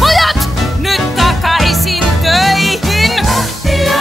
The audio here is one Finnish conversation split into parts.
Pojat, nyt takaisin töihin! Tahtia,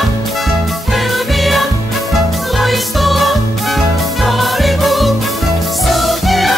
helmiä, loistoa, taaripuu, sulkea,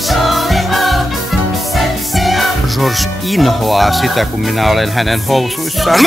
shaalia, seksiä. George inhoaa sitä, kun minä olen hänen housuissaan.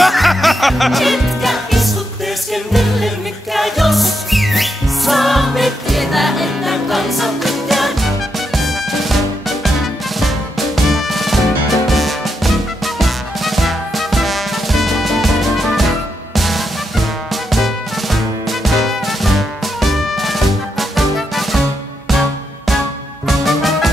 Mitkä iskut teeskennellen, mikä jos saamme tietää, että kansa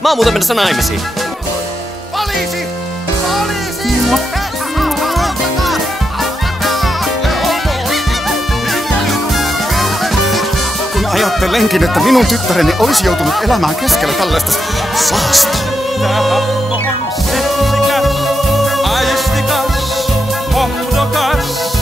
mä oon muuten menossa naimisiin. Poliisi! Poliisi! Kun ajattelenkin, että minun tyttäreni olisi joutunut elämään keskellä tällaista saasta. on seksikäs, aistikas, hohdokas.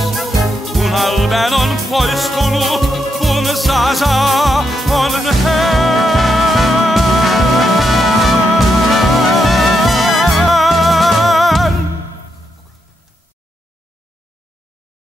Kun Alben on poistunut,